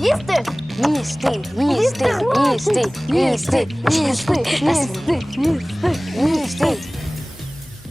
Їсти? Їсти, їсти, їсти, їсти, їсти, їсти, їсти.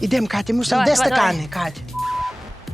Ідемо, Катя, Давай, де стакани, Катя?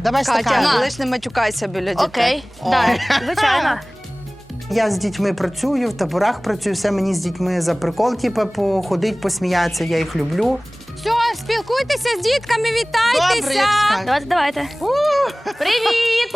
Давай Катя, стакани. лиш не матюкайся біля дітей. Окей, так, звичайно. Я з дітьми працюю, в таборах працюю, все мені з дітьми за прикол, типу, походить, посміятися, я їх люблю. Все, спілкуйтеся з дітками, Добре, вітайтеся. як скажеш. Давайте, давайте. Привіт!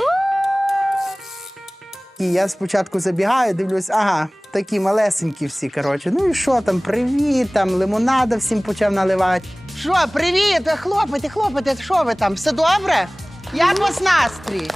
І я спочатку забігаю, дивлюсь, ага, такі малесенькі всі, коротше. Ну і що там, привіт, там лимонада всім почав наливати. Що, привіт, хлопайте, хлопайте, що ви там? Все добре? Як у вас настрій?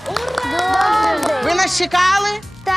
Ви нас чекали? Так.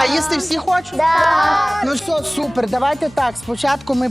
А їсти всі хочуть? Так. Ну що, супер, давайте так. Спочатку ми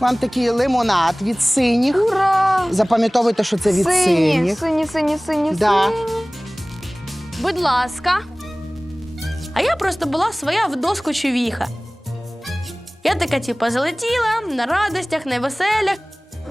вам такий лимонад від синіх. Ура! Запам'ятовуйте, що це від синіх. сині, сині, сині, Да. сині. Будь ласка. А я просто була своя в доску човіха. Я така, типу, залетіла на радостях, на веселях.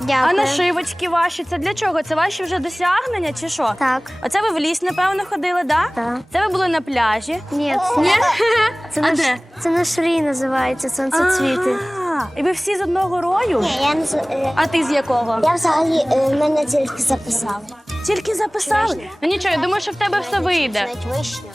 А Дякую. нашивочки ваші це для чого? Це ваші вже досягнення чи що? Так. Оце ви в ліс, напевно, ходили, да? Так. Це ви були на пляжі. Ні, Ні? це, А наш, де? це наш рій називається сонцецвіти. А, І ви всі з одного рою? Я не з- е, А ти з якого? я взагалі е, мене тільки записав. Тільки записали. Ну нічого, я думаю, що в тебе все вийде. Навіть вишня.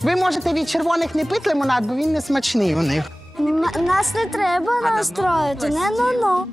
Ви можете від червоних не пити лимонад, бо він не смачний у них. М- Нас не треба настроїти, не ну-ну.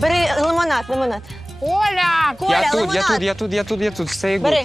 Бери лимонад, лимонад. Оля, Коля, я тут, лимонад. я тут, я тут, я тут, я тут, все є Бери.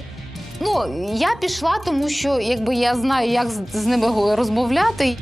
ну я пішла, тому що якби я знаю, як з, з ними розмовляти.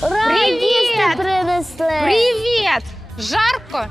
Привіт! принесли. Привіт! Жарко?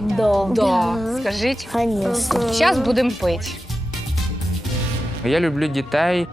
Да. Да. Скажіть, Конечно. зараз будемо пити. Я люблю дітей.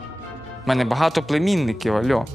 У мене багато племінників, альо.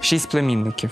Шість племінників.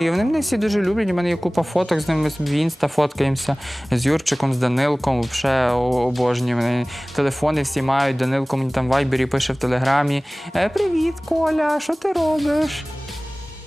І вони мене всі дуже люблять. У мене є купа фоток з ними в інста фоткаємося з Юрчиком, з Данилком. Взагалі обожнюю. Вони телефони всі мають. Данилко мені там в вайбері пише в телеграмі: «Е, Привіт, Коля, що ти робиш?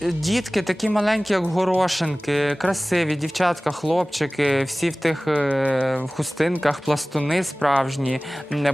Дітки такі маленькі, як горошинки, красиві, дівчатка, хлопчики, всі в тих е, хустинках, пластуни справжні.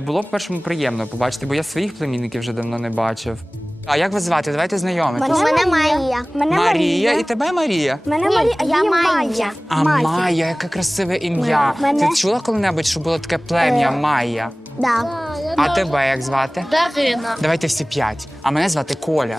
Було б першому приємно побачити, бо я своїх племінників вже давно не бачив. А як вас звати? Давайте знайомитись. Мене Марія. Мене Марія, і тебе Марія. Мене Марія, я Майя. А Майя, яке красиве ім'я. Мене- Ти чула коли-небудь, що було таке плем'я Майя? Да. А тебе як звати? Дарина. Давайте всі п'ять. А мене звати Коля.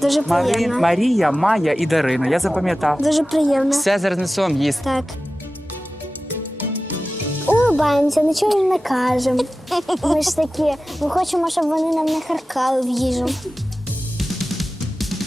Дуже Марі... приємно. Марія, Майя і Дарина. Я запам'ятав. Дуже приємно. Все зараз несу вам їсти. Так. Улибаємося, нічого їм не кажемо. Ми ж такі, ми хочемо, щоб вони нам не харкали в їжу.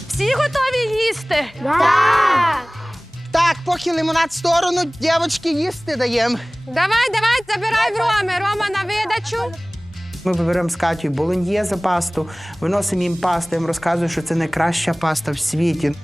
Всі готові їсти? Так, поки лимонад в сторону, дівчатки їсти даємо. Давай, давай, забирай в Роми. Рома на видачу. Ми виберемо з Катю болоньєза пасту, виносимо їм пасту, я їм розказую, що це найкраща паста в світі.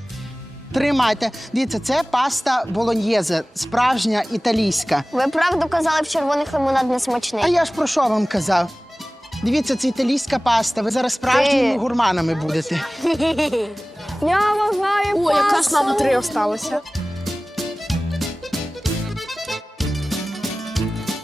Тримайте. Дивіться, це паста болоньєзе, справжня італійська. Ви правду казали, в червоних лимонад не смачний. А я ж про що вам казав? Дивіться, це італійська паста. Ви зараз справжніми гурманами будете. Я вважаю О, якраз нам три осталося.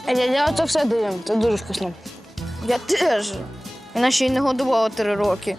Я, я це все даю. Це дуже вкусно. Я теж. Вона ще й не годувала три роки.